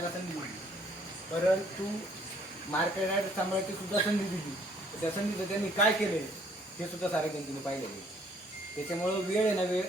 त्याला संधी दिली. परंतु मार्केट राईट सांभाळायची सुद्धा संधी दिली. त्या संधीचं त्यांनी काय केले हे सुद्धा सारे जनतेने पाहिलेले त्याच्यामुळं वेळ आहे ना वेळ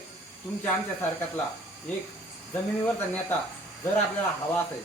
तुमच्या आमच्या सारख्यातला एक जमिनीवरचा नेता जर आपल्याला हवा असेल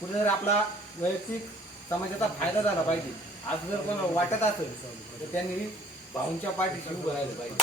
कुठे जर आपला वैयक्तिक समाजाचा फायदा झाला पाहिजे आज जर कोणाला वाटत असेल तर त्यांनी भाऊंच्या पाठीशी उभं राहिलं पाहिजे.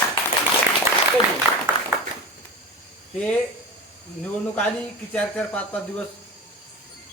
ते निवडणूक आली की चार चार पाच पाच दिवस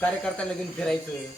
कार्यकर्त्यांना घेऊन फिरायचं.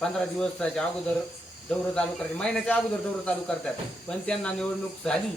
पंधरा दिवसाच्या अगोदर दौरं चालू करायचे. महिन्याच्या अगोदर दौरं चालू करतात. पण त्यांना निवडणूक झाली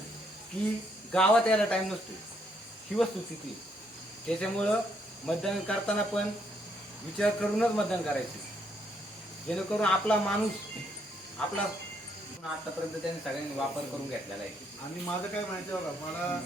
की गावात यायला टाईम नसतो ही वस्तुस्थिती त्याच्यामुळं मतदान करताना पण विचार करूनच मतदान करायचे. जेणेकरून आपला माणूस आपला आतापर्यंत त्यांनी सगळ्यांनी वापर करून घेतलेला आहे. आणि माझं काय माहिती आहे बघा मला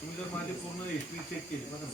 तुम्ही जर माझी पूर्ण हिस्ट्री चेक केली बघा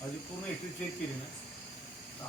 माझी पूर्ण हिस्ट्री चेक केली ना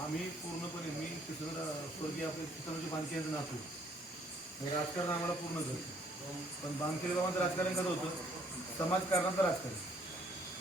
आम्ही पूर्णपणे मी तिसरं स्वर्गीय आपले चित्रजी बांधके यांचं नातू. हे राजकारण आम्हाला पूर्ण करतो. पण बांधके गावात राजकारण कसं होतं? समाजकारणाचं राजकारण.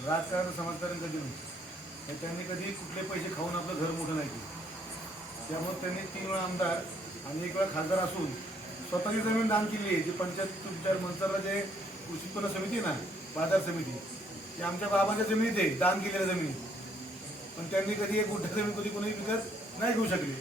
राजकारण समाजकारण कधी नव्हतं. त्यांनी कधी कुठले पैसे खाऊन आपलं घर मोठं नाही केलं. त्यामुळे त्यांनी तीन वेळा आमदार आणि एक वेळा खासदार असून स्वतःची जमीन दान केली आहे. जी पंचायत तुमच्या मनसरला जे कृषी उत्पन्न समिती ना बाजार समिती ते आमच्या बाबाच्या जमिनीत आहे दान केलेल्या जमिनीत. पण त्यांनी कधी एक गुंठ जमीन कधी कोणी विकत नाही घेऊ शकले.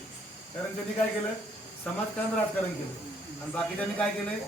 कारण त्यांनी काय केलं? समाजकारण राजकारण केलं. आणि बाकीच्यांनी काय केलंय?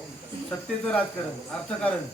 सत्तेचं राजकारण अर्थकारण.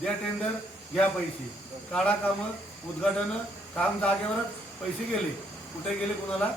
द्या टेंडर घ्या पैसे. काढा कामं उद्घाटन काम जागेवरच पैसे गेले. कुठे गेले कुणाला?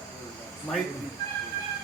माहीत नाही.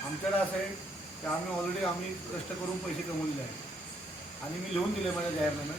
आमच्याकडे असं आहे की आम्ही ऑलरेडी आम्ही कष्ट करून पैसे कमवलेले आहेत. आणि मी लिहून दिले माझ्या जाहीरनाम्यात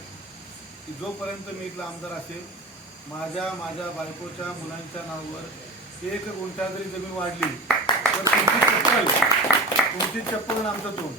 की जोपर्यंत मी इथला आमदार असेल माझ्या माझ्या बायकोच्या मुलांच्या नावावर एक गुंठा जरी जमीन वाढली तर तुमची चप्पल तुमची चप्पल आणि आमचं तोंड.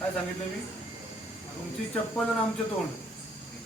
काय सांगितलं मी? तुमची चप्पल आणि आमचं तोंड.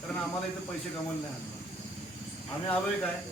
कारण आम्हाला इथं पैसे कमवले नाही आम्हाला. आम्ही आलोय काय?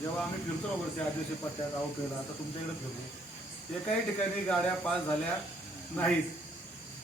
जेव्हा आम्ही फिरतो वरती आदिवासी पट्ट्यात अवकेला आता तुमच्याकडे फिरतो. एकाही ठिकाणी गाड्या पास झाल्या नाहीत.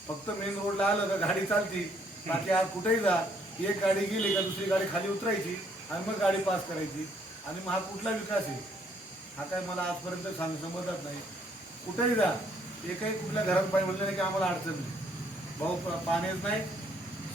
फक्त मेन रोडला आलं का गाडी चालती. बाकी आज कुठेही जा. एक गाडी गेली का दुसरी गाडी खाली उतरायची. आणि मग गाडी पास करायची. आणि मग हा कुठला विकास आहे? हा काय मला आजपर्यंत सांग समजत नाही. कुठेही जा. एकही कुठल्या घरात पाणी म्हणलं नाही की आम्हाला अडचण नाही. भाऊ पाणीच नाही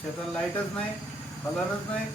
शेतात लाईटच नाही कलरच नाही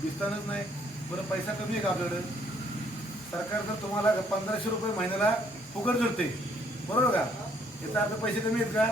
दिसतानच नाही. बरं पैसा कमी आहे का आपल्याकडं? सरकार जर तुम्हाला पंधराशे रुपये महिन्याला फुकट जोडते. बरोबर का? याचा अर्थ पैसे कमी आहेत का?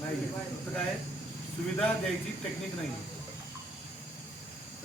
नाही. फक्त काय? सुविधा द्यायची टेक्निक नाही. आहे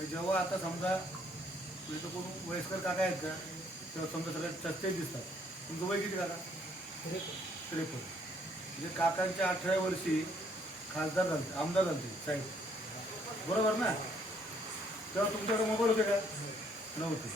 जेव्हा आता समजा इथं कोण वयस्कर काका आहेत का तेव्हा समजा सगळे चस्ते दिसतात. तुमचं वय किती काका? त्रेपन्न. म्हणजे काकांच्या अठराव्या वर्षी खासदार झाले आमदार झाले साहेब. बरोबर ना? तेव्हा तुमच्याकडे मोबाईल होते का? नव्हते.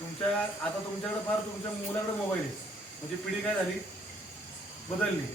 तुमच्या आता तुमच्याकडे फार तुमच्या मुलाकडे मोबाईल आहे. म्हणजे पिढी काय झाली? बदलली.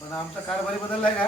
पण आमचा कारभारी बदललाय का?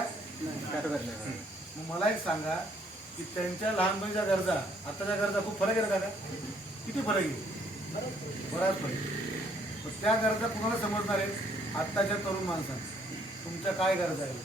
मग मला एक सांगा की त्यांच्या लहानपणीच्या गरजा आताच्या गरजा खूप फरक आहे का किती फरक आहे? बराच फरक त्या गरजा कुणाला समजणार आहेत? आत्ताच्या तरुण माणसांना तुमच्या काय गरजा आहे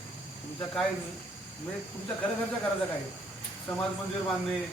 तुमच्या काय म्हणजे तुमच्या खऱ्या घरच्या गरजा काय आहेत? समाज मंदिर बांधणे जी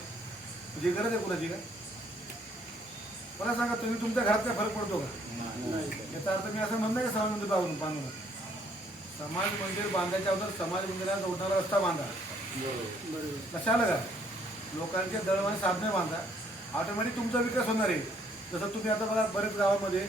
म्हणजे गरज आहे कुणाची का? मला सांगा तुम्ही तुमच्या घरात काय फरक पडतो का? याचा अर्थ मी असं म्हणणं की समाज मंदिर बांधून बांधून समाज मंदिर बांधायच्या अगोदर समाज मंदिरात जोडणारा रस्ता बांधा. कशाला का? लोकांचे दळवाने साधने बांधा ऑटोमॅटिक तुमचा विकास होणार आहे. जसं तुम्ही आता बघा बरेच गावामध्ये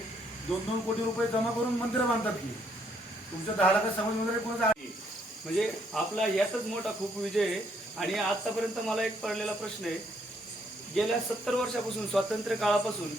दोन दोन कोटी रुपये जमा करून मंदिरं बांधतात की. तुमच्या दहा लाखात समाज मंदिर आहे, म्हणजे आपला याचाच मोठा खूप विजय आहे. आणि आतापर्यंत मला एक पडलेला प्रश्न आहे. गेल्या सत्तर वर्षापासून स्वातंत्र्य काळापासून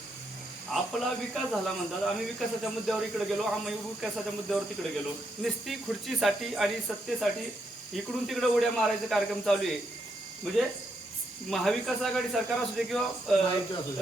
आपला विकास झाला म्हणतात. आम्ही विकासाच्या मुद्द्यावर इकडे गेलो आम्ही विकासाच्या मुद्द्यावर तिकडे गेलो. निस्ती खुर्चीसाठी आणि सत्तेसाठी इकडून तिकडे उड्या मारायचा कार्यक्रम चालू आहे म्हणजे महाविकास आघाडी सरकार असू दे किंवा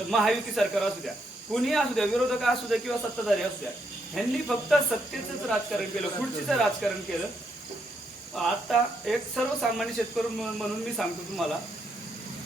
महायुती द्या. सरकार असू द्या कुणीही असू द्या विरोधक असू द्या किंवा सत्ताधारी असू द्या ह्यांनी फक्त सत्तेचंच राजकारण केलं खुर्चीचं राजकारण केलं आता एक सर्वसामान्य शेतकरी म्ह- म्हणून मी सांगतो तुम्हाला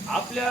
आपल्या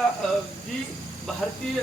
जी भारतीय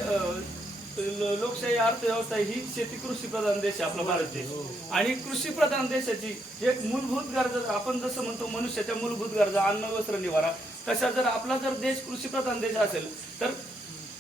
लोकशाही अर्थव्यवस्था ही शेती कृषी प्रधान देश आहे आपला भारत देश. आणि कृषी प्रधान देशाची एक मूलभूत गरजा आपण जसं म्हणतो मनुष्याच्या मूलभूत गरजा अन्न वस्त्र निवारा तशा जर आपला जर देश कृषी प्रधान देश असेल तर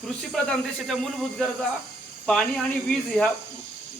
कृषी प्रधान देशाच्या मूलभूत गरजा पाणी आणि वीज ह्या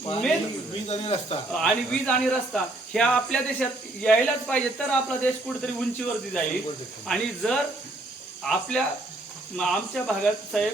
मेन वीज आणि रस्ता. आणि वीज आणि रस्ता ह्या आपल्या देशात यायलाच पाहिजे तर आपला देश कुठेतरी उंचीवरती जाईल. आणि जर आपल्या आमच्या भागात साहेब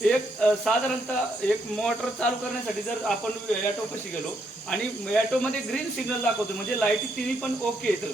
एक साधारणतः एक मोटर चालू करण्यासाठी जर आपण ॲटो कशी गेलो आणि ॲटो मध्ये ग्रीन सिग्नल दाखवतो म्हणजे लाईटी तिन्ही पण ओके येतं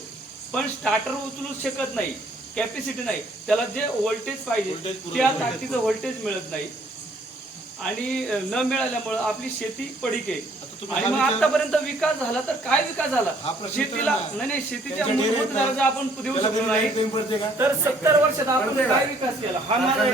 पण स्टार्टर उचलूच शकत नाही कॅपॅसिटी नाही त्याला जे व्होल्टेज पाहिजे त्या ताकदीचं व्होल्टेज मिळत नाही. आणि न मिळाल्यामुळं आपली शेती पडीक. आहे आता तुम्ही आणि मग आतापर्यंत विकास झाला तर काय विकास झाला? शेतीला. नाही. नाही शेतीच्या मूलभूत गरजा आपण देऊ शकलो नाही. तर सत्तर वर्षात आपण? काय विकास केला? हा माझा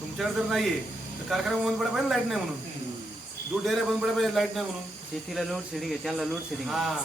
तुमच्याकडे जर नाहीये. तर कारखाना बंद पडायला पाहिजे लाइट नाही म्हणून. दूध डेअऱ्या बंद पडायला पाहिजे लाइट नाही म्हणून. शेतीला लोड शेडिंग आहे त्यांना लोड शेडिंग हा.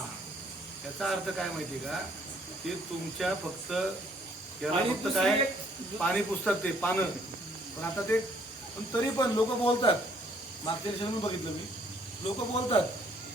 याचा अर्थ काय माहिती का? ते तुमच्या फक्त काय? पाणी पुसतात ते पानं. पण आता ते पण तरी पण लोक बोलतात. मागच्या दिवशी मी बघितलं मी. लोक बोलतात.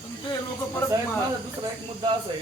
पण ते लोक परत साहेब, मा- माझा दुसरा एक मुद्दा असा आहे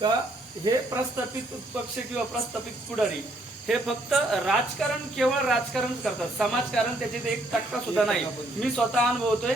का हे प्रस्थापित पक्ष किंवा प्रस्थापित पुढारी हे फक्त राजकारण केवळ राजकारणच करतात. समाजकारण त्याच्यात एक टक्का सुद्धा नाही. मी स्वतः अनुभवतोय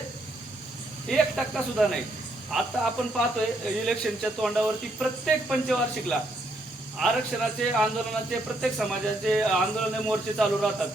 एक टक्का सुद्धा नाही. आता आपण पाहतोय इलेक्शनच्या तोंडावरती प्रत्येक पंचवार्षिकला आरक्षणाचे आंदोलनाचे प्रत्येक समाजाचे आंदोलन मोर्चे चालू राहतात.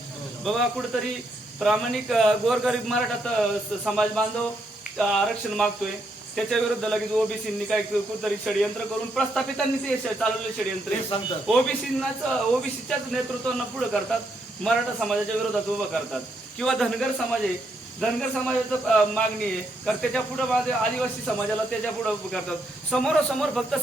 बघा कुठेतरी प्रामाणिक गोरगरीब मराठा समाज बांधव आरक्षण मागतोय. त्याच्या विरुद्ध लगेच ओबीसींनी काय कुठतरी षडयंत्र करून प्रस्थापितांनी ते चालवले षडयंत्र सांगतात. ओबीसीनाच ओबीसीच्याच नेतृत्वांना पुढे करतात. मराठा समाजाच्या विरोधात उभं करतात. किंवा धनगर समाज आहे. धनगर समाजाचं मागणी आहे. कारण त्याच्या पुढे आदिवासी समाजाला त्याच्या पुढे उभं करतात. समोरासमोर फक्त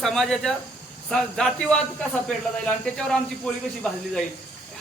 समाजाच्या जातीवाद कसा पेटला जाईल आणि त्याच्यावर आमची पोळी कशी भाजली जाईल?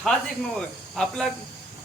हाच एक आपला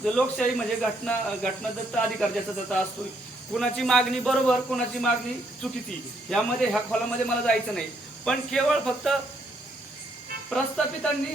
ज- लोकशाही म्हणजे घटना घटनादत्त अधिकार ज्याचा त्याचा असतो कुणाची मागणी बरोबर कुणाची मागणी चुकीची यामध्ये ह्या खोलामध्ये मला जायचं नाही. पण केवळ फक्त प्रस्थापितांनी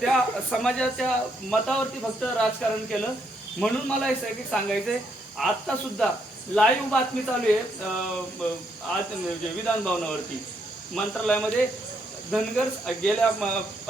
त्या समाजाच्या मतावरती फक्त राजकारण केलं. म्हणून मला हे सगळं सांगायचंय. आता सुद्धा लाईव्ह बातमी चालू आहे आज म्हणजे विधान भवनावरती. मंत्रालयामध्ये धनगर गेल्या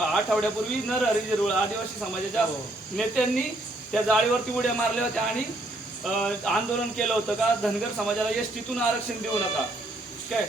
आठवड्यापूर्वी नरहरी जिरवळ आदिवासी समाजाच्या नेत्यांनी त्या जाळीवरती उड्या मारल्या होत्या आणि आंदोलन केलं होतं का धनगर समाजाला एस टीतून आरक्षण देऊ नका. काय?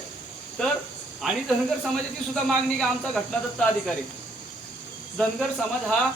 तर आणि धनगर समाजाची सुद्धा मागणी का आमचा घटनादत्त अधिकारी. धनगर समाज हा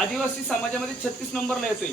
आदिवासी समाजामध्ये छत्तीस नंबरला येतोय.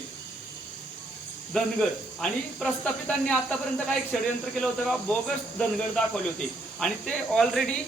धनगर. आणि प्रस्थापितांनी आतापर्यंत काय षडयंत्र केलं होतं का? बोगस धनगर दाखवले होते. आणि ते ऑलरेडी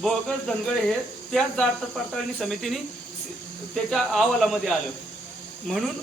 बोगस धनगर हे त्याच जात पडताळणी समितीने त्याच्या अहवालामध्ये आलं. म्हणून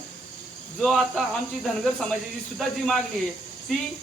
जो आता आमची धनगर समाजाची सुद्धा जी मागणी आहे ती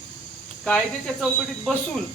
कायद्याच्या चौकटीत बसून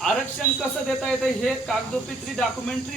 आरक्षण कसं देता येतं हे कागदोपत्री डॉक्युमेंटरी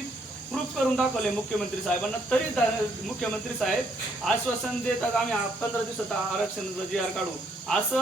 प्रूफ करून दाखवले मुख्यमंत्री साहेबांना. तरी ध- मुख्यमंत्री साहेब आश्वासन देतात आम्ही पंधरा दिवसात आरक्षणाचा जी आर काढू. असं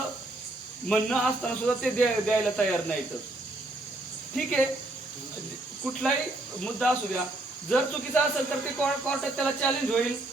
म्हणणं असताना सुद्धा ते द्यायला तयार नाहीत. ठीक आहे. कुठलाही मुद्दा असू द्या. जर चुकीचा असेल तर ते कोर्टात त्याला चॅलेंज होईल.